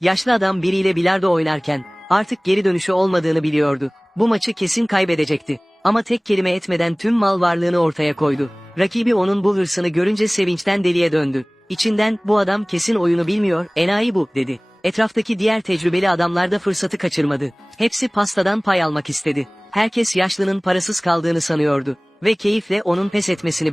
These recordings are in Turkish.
Yaşlı adam biriyle bilardo oynarken, artık geri dönüşü olmadığını biliyordu. Bu maçı kesin kaybedecekti. Ama tek kelime etmeden tüm mal varlığını ortaya koydu. Rakibi onun bu hırsını görünce sevinçten deliye döndü. İçinden, bu adam kesin oyunu bilmiyor, enayi bu, dedi. Etraftaki diğer tecrübeli adamlar da fırsatı kaçırmadı. Hepsi pastadan pay almak istedi. Herkes yaşlının parasız kaldığını sanıyordu. Ve keyifle onun pes etmesini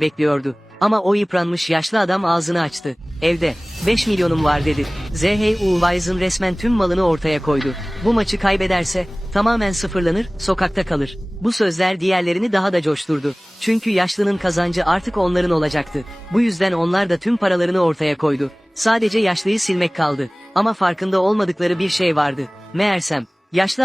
bekliyordu. Ama o yıpranmış yaşlı adam ağzını açtı. Evde, 5 milyonum var dedi. Z.H.U. Wise'ın resmen tüm malını ortaya koydu. Bu maçı kaybederse, tamamen sıfırlanır, sokakta kalır. Bu sözler diğerlerini daha da coşturdu. Çünkü yaşlının kazancı artık onların olacaktı. Bu yüzden onlar da tüm paralarını ortaya koydu. Sadece yaşlıyı silmek kaldı. Ama farkında olmadıkları bir şey vardı. Meğersem, Yaşlı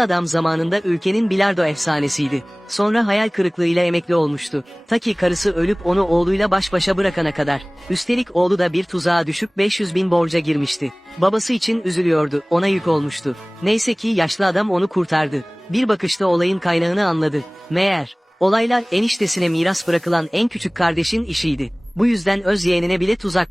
adam zamanında ülkenin bilardo efsanesiydi. Sonra hayal kırıklığıyla emekli olmuştu. Ta ki karısı ölüp onu oğluyla baş başa bırakana kadar. Üstelik oğlu da bir tuzağa düşüp 500 bin borca girmişti. Babası için üzülüyordu, ona yük olmuştu. Neyse ki yaşlı adam onu kurtardı. Bir bakışta olayın kaynağını anladı. Meğer, olaylar eniştesine miras bırakılan en küçük kardeşin işiydi. Bu yüzden öz yeğenine bile tuzak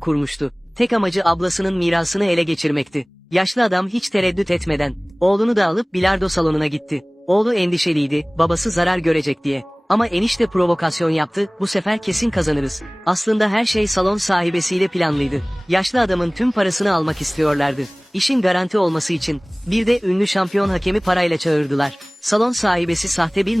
kurmuştu. Tek amacı ablasının mirasını ele geçirmekti. Yaşlı adam hiç tereddüt etmeden, oğlunu da alıp bilardo salonuna gitti. Oğlu endişeliydi, babası zarar görecek diye. Ama enişte provokasyon yaptı, bu sefer kesin kazanırız. Aslında her şey salon sahibesiyle planlıydı. Yaşlı adamın tüm parasını almak istiyorlardı. İşin garanti olması için, bir de ünlü şampiyon hakemi parayla çağırdılar. Salon sahibesi sahte bir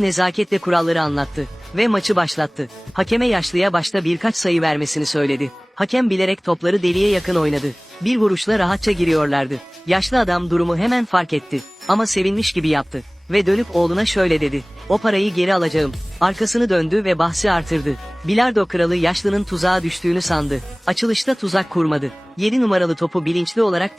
nezaketle kuralları anlattı. Ve maçı başlattı. Hakeme yaşlıya başta birkaç sayı vermesini söyledi. Hakem bilerek topları deliğe yakın oynadı. Bir vuruşla rahatça giriyorlardı. Yaşlı adam durumu hemen fark etti. Ama sevinmiş gibi yaptı. Ve dönüp oğluna şöyle dedi. O parayı geri alacağım. Arkasını döndü ve bahsi artırdı. Bilardo kralı yaşlının tuzağa düştüğünü sandı. Açılışta tuzak kurmadı. 7 numaralı topu bilinçli olarak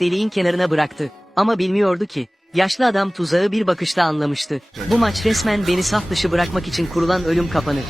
deliğin kenarına bıraktı. Ama bilmiyordu ki. Yaşlı adam tuzağı bir bakışta anlamıştı. Bu maç resmen beni saf dışı bırakmak için kurulan ölüm kapanı.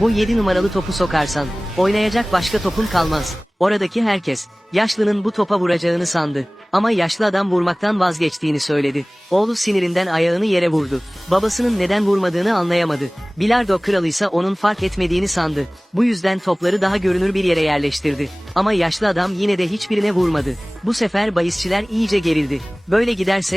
Bu 7 numaralı topu sokarsan, oynayacak başka topun kalmaz. Oradaki herkes, yaşlının bu topa vuracağını sandı. Ama yaşlı adam vurmaktan vazgeçtiğini söyledi. Oğlu sinirinden ayağını yere vurdu. Babasının neden vurmadığını anlayamadı. Bilardo kralı ise onun fark etmediğini sandı. Bu yüzden topları daha görünür bir yere yerleştirdi. Ama yaşlı adam yine de hiçbirine vurmadı. Bu sefer bahisçiler iyice gerildi. Böyle giderse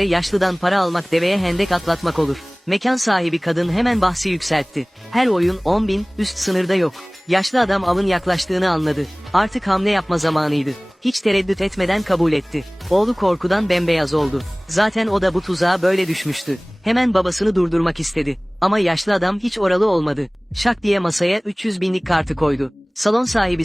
yaşlıdan para almak deveye hendek atlatmak olur. Mekan sahibi kadın hemen bahsi yükseltti. Her oyun 10 bin, üst sınırda yok. Yaşlı adam avın yaklaştığını anladı. Artık hamle yapma zamanıydı. Hiç tereddüt etmeden kabul etti. Oğlu korkudan bembeyaz oldu. Zaten o da bu tuzağa böyle düşmüştü. Hemen babasını durdurmak istedi. Ama yaşlı adam hiç oralı olmadı. Şak diye masaya 300 binlik kartı koydu. Salon sahibi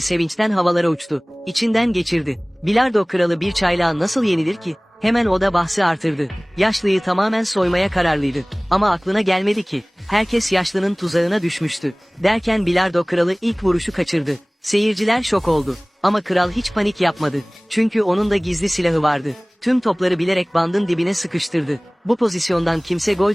sevinçten havalara uçtu. İçinden geçirdi. Bilardo kralı bir çaylağa nasıl yenilir ki? Hemen o da bahsi artırdı. Yaşlıyı tamamen soymaya kararlıydı. Ama aklına gelmedi ki. Herkes yaşlının tuzağına düşmüştü. Derken Bilardo kralı ilk vuruşu kaçırdı. Seyirciler şok oldu. Ama kral hiç panik yapmadı. Çünkü onun da gizli silahı vardı. Tüm topları bilerek bandın dibine sıkıştırdı. Bu pozisyondan kimse gol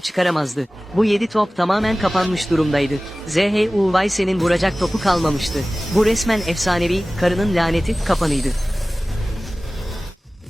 çıkaramazdı. Bu yedi top tamamen kapanmış durumdaydı. Z.H.U. Weiss'in vuracak topu kalmamıştı. Bu resmen efsanevi, karının laneti, kapanıydı.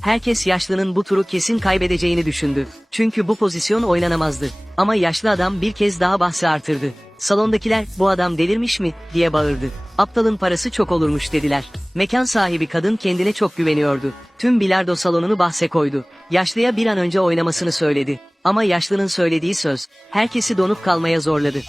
Herkes yaşlının bu turu kesin kaybedeceğini düşündü. Çünkü bu pozisyon oynanamazdı. Ama yaşlı adam bir kez daha bahsi artırdı. Salondakiler bu adam delirmiş mi diye bağırdı. Aptalın parası çok olurmuş dediler. Mekan sahibi kadın kendine çok güveniyordu. Tüm bilardo salonunu bahse koydu. Yaşlıya bir an önce oynamasını söyledi. Ama yaşlının söylediği söz herkesi donup kalmaya zorladı.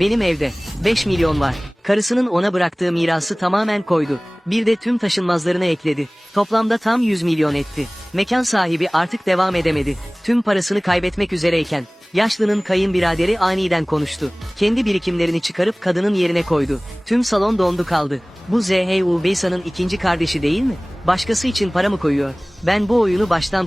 Benim evde 5 milyon var. Karısının ona bıraktığı mirası tamamen koydu. Bir de tüm taşınmazlarını ekledi. Toplamda tam 100 milyon etti. Mekan sahibi artık devam edemedi. Tüm parasını kaybetmek üzereyken yaşlının kayınbiraderi aniden konuştu. Kendi birikimlerini çıkarıp kadının yerine koydu. Tüm salon dondu kaldı. Bu Z.H.U. Beysa'nın ikinci kardeşi değil mi? Başkası için para mı koyuyor? Ben bu oyunu baştan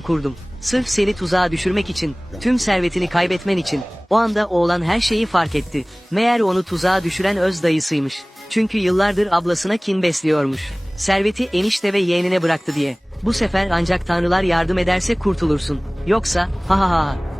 kurdum. Sırf seni tuzağa düşürmek için, tüm servetini kaybetmen için. O anda oğlan her şeyi fark etti. Meğer onu tuzağa düşüren öz dayısıymış. Çünkü yıllardır ablasına kin besliyormuş. Serveti enişte ve yeğenine bıraktı diye. Bu sefer ancak tanrılar yardım ederse kurtulursun. Yoksa, ha ha ha.